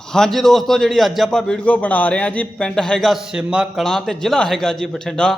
ਹਾਂਜੀ ਦੋਸਤੋ, ਜਿਹੜੀ ਅੱਜ ਆਪਾਂ ਵੀਡੀਓ ਬਣਾ ਰਹੇ ਹਾਂ ਜੀ, ਪਿੰਡ ਹੈਗਾ ਸੇਮਾ ਕਲਾਂ ਤੇ ਜ਼ਿਲ੍ਹਾ ਹੈਗਾ ਜੀ ਬਠਿੰਡਾ।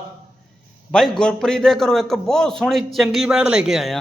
ਬਾਈ ਗੁਰਪ੍ਰੀਤ ਦੇ ਘਰੋਂ ਇੱਕ ਬਹੁਤ ਸੋਹਣੀ ਚੰਗੀ ਬੈੜ ਲੈ ਕੇ ਆਇਆ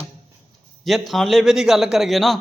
ਜੇ ਥਣ ਲੇਵੇ ਦੀ ਗੱਲ ਕਰੀਏ ਨਾ,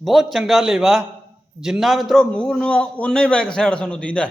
ਬਹੁਤ ਚੰਗਾ ਲੇਵਾ, ਜਿੰਨਾ ਮਿੱਤਰੋ ਮੂੰਹ ਨੂੰ ਆ ਉਨਾ ਹੀ ਬੈਕ ਸਾਈਡ ਤੁਹਾਨੂੰ ਦਿੰਦਾ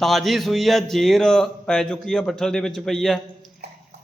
ਤਾਜੀ ਸੂਈ ਹੈ, ਜੇਰ ਪੈ ਚੁੱਕੀ ਹੈ, ਬੱਠਲ ਦੇ ਵਿੱਚ ਪਈ ਹੈ।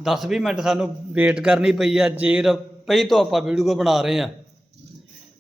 10-20 ਮਿੰਟ ਸਾਨੂੰ ਵੇਟ ਕਰਨੀ ਪਈ ਹੈ, ਜੇਰ ਪਈ ਤੋਂ ਆਪਾਂ ਵੀਡੀਓ ਬਣਾ ਰਹੇ ਹਾਂ।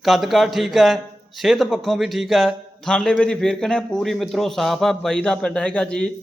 ਕੱਦ ਕਾਠ ਠੀਕ ਹੈ ਸਿਹਤ ਪੱਖੋਂ ਵੀ ਠੀਕ ਹੈ। ਥਾਂਲੇਵੇ ਦੀ ਫੇਰ ਕਹਿੰਦੇ ਪੂਰੀ ਮਿੱਤਰੋ, ਸਾਫ਼ ਆ, ਬਾਈ ਦਾ ਪਿੰਡ ਹੈਗਾ ਜੀ।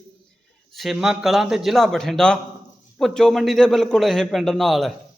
ਸੇਮਾ ਕਲਾਂ ਤੇ ਜ਼ਿਲ੍ਹਾ ਬਠਿੰਡਾ। ਭੁੱਚੋ ਮੰਡੀ ਦੇ ਬਿਲਕੁਲ ਇਹ ਪਿੰਡ ਨਾਲ। ਹੈ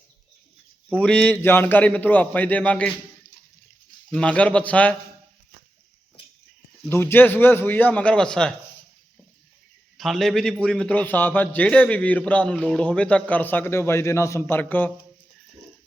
ਪੂਰੀ ਜਾਣਕਾਰੀ ਮਿੱਤਰੋ, ਆਪਾਂ ਹੀ ਦੇਵਾਂਗੇ। ਮਗਰ ਬੱਸਾ ਹੈ। ਦੂਜੇ ਸੂਏ ਸੂਈ ਆ, ਮਗਰ ਬੱਸਾ ਹੈ। ਥਾਂਲੇ ਵੀ ਦੀ ਪੂਰੀ ਮਿੱਤਰੋ, ਸਾਫ਼ ਹੈ ਜਿਹੜੇ ਵੀ ਵੀਰ ਭਰਾ ਨੂੰ ਲੋੜ ਹੋਵੇ ਤਾਂ ਕਰ ਸਕਦੇ ਹੋ ਬਾਈ ਦੇ ਨਾਲ ਸੰਪਰਕ।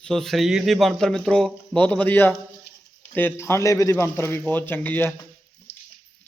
ਸੋ ਸਰੀਰ ਦੀ ਬਣਤਰ ਮਿੱਤਰੋ, ਬਹੁਤ ਵਧੀਆ। ਤੇ ਥਾਂਲੇ ਵੀ ਦੀ ਬਣਤਰ ਵੀ ਬਹੁਤ ਚੰਗੀ ਹੈ।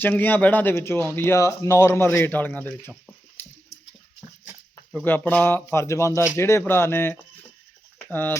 ਚੰਗੀਆਂ ਬਹਿੜਾਂ ਦੇ ਵਿੱਚੋਂ ਆਉਂਦੀ ਆ ਨਾਰਮਲ ਰੇਟ ਵਾਲੀਆਂ ਦੇ ਵਿੱਚੋਂ। ਕਿਉਂਕਿ ਆਪਣਾ ਫਰਜ਼ ਬਣਦਾ ਜਿਹੜੇ ਭਰਾ ਨੇ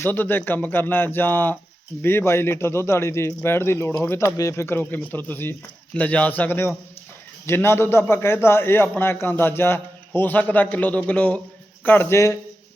ਦੁੱਧ ਦੇ ਕੰਮ ਕਰਨਾ ਜਾਂ 20 22 ਲੀਟਰ ਦੁੱਧ ਵਾਲੀ ਦੀ ਬੈੜ ਦੀ ਲੋੜ ਹੋਵੇ ਤਾਂ ਬੇਫਿਕਰ ਹੋ ਕੇ ਮਿੱਤਰੋ ਤੁਸੀਂ ਲਿਜਾ ਸਕਦੇ ਹੋ। ਜਿੰਨਾ ਦੁੱਧ ਆਪਾਂ ਕਹਿਤਾ ਇਹ ਆਪਣਾ ਇੱਕ ਅੰਦਾਜ਼ਾ ਹੋ। ਸਕਦਾ ਕਿਲੋ 2 ਕਿਲੋ ਘਟ ਜੇ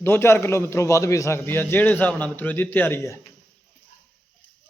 2-4 ਕਿਲੋ ਮਿੱਤਰੋ ਵੱਧ ਵੀ ਸਕਦੀ ਹੈ। ਜਿਹੜੇ ਹਿਸਾਬ ਨਾਲ ਮਿੱਤਰੋ ਇਹਦੀ ਤਿਆਰੀ ਹੈ।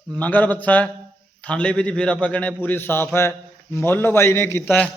ਮਗਰ ਬੱਚਾ ਹੈ ਥਣਲੇ ਵੀ ਦੀ ਫਿਰ ਆਪਾਂ ਕਹਿੰਦੇ ਪੂਰੀ ਸਾਫ਼ ਹੈ। ਮੁੱਲ ਬਾਈ ਨੇ ਕੀਤਾ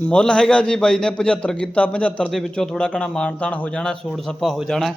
ਮੁੱਲ ਹੈਗਾ ਜੀ ਬਾਈ ਨੇ 75 ਕੀਤਾ 75 ਦੇ ਵਿੱਚੋਂ ਥੋੜਾ ਕਣਾ ਮਾਨਤਾਨ ਹੋ ਜਾਣਾ, ਸੋੜ ਸੱਪਾ ਹੋ ਜਾਣਾ।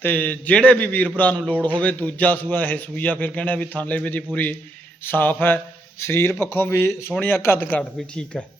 ਤੇ ਜਿਹੜੇ ਵੀ ਵੀਰ ਭਰਾ ਨੂੰ ਲੋੜ ਹੋਵੇ, ਦੂਜਾ ਸੂਆ, ਇਹ ਸੂਈਆ ਫਿਰ ਕਹਿੰਦੇ ਵੀ ਥਣਲੇ ਵੀ ਦੀ ਪੂਰੀ ਸਾਫ਼ ਹੈ। ਸਰੀਰ ਪੱਖੋਂ ਵੀ ਸੋਹਣੀ ਆ ਕੱਦ ਕੱਟ ਵੀ ਠੀਕ ਹੈ।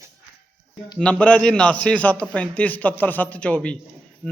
ਨੰਬਰ ਹੈ ਜੀ 7975577724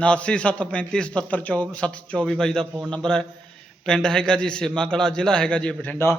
7975577724 ਬਾਈ ਦਾ ਫੋਨ ਨੰਬਰ ਹੈ। ਪਿੰਡ ਹੈਗਾ ਜੀ ਸੇਮਾ ਕਲਾ ਜ਼ਿਲ੍ਹਾ ਹੈਗਾ ਜੀ ਬਠਿੰਡਾ।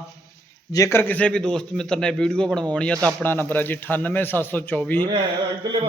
ਜੇਕਰ ਕਿਸੇ ਵੀ ਦੋਸਤ ਮਿੱਤਰ ਨੇ ਵੀਡੀਓ ਬਣਵਾਉਣੀ ਹੈ ਤਾਂ ਆਪਣਾ ਨੰਬਰ ਹੈ ਜੀ 98724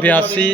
82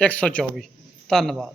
124 ਧੰਨਵਾਦ।